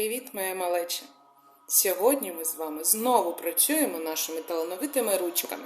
Привіт, моя малеча! Сьогодні ми з вами знову працюємо нашими талановитими ручками.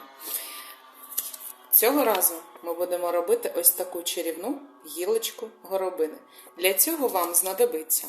Цього разу ми будемо робити ось таку чарівну гілочку горобини. Для цього вам знадобиться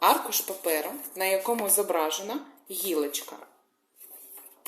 аркуш паперу, на якому зображена гілочка,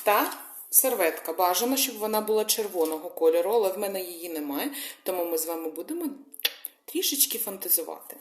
та серветка. Бажано, щоб вона була червоного кольору, але в мене її немає, тому ми з вами будемо трішечки фантазувати.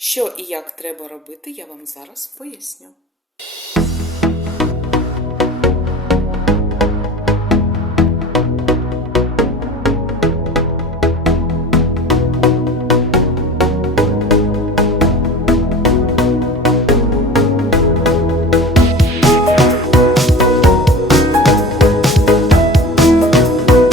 Що і як треба робити, я вам зараз поясню.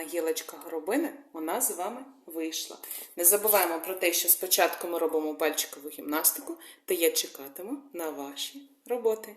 Гарна гілочка горобини у нас з вами вийшла. Не забуваємо про те, що спочатку ми робимо пальчикову гімнастику, та я чекатиму на ваші роботи.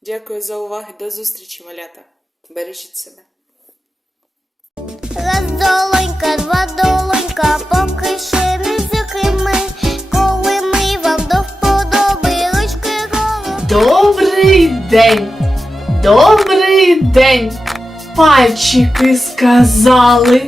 Дякую за увагу. До зустрічі, малята. Бережіть себе. Раз долонька, два долонька, поки ще не зюхими, коли ми вам до вподоби ручки голову. Добрий день, добрий день, пальчики сказали.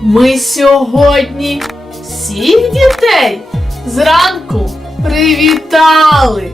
Ми сьогодні всіх дітей зранку привітали.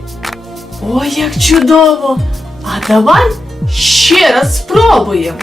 Ой, як чудово! А давай ще раз спробуємо.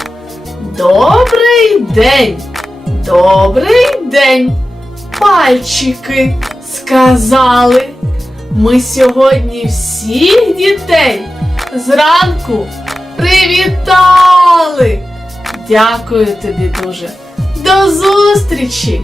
Добрий день, добрий день, пальчики сказали. Ми сьогодні всіх дітей зранку привітали. Дякую тобі дуже. До зустрічі!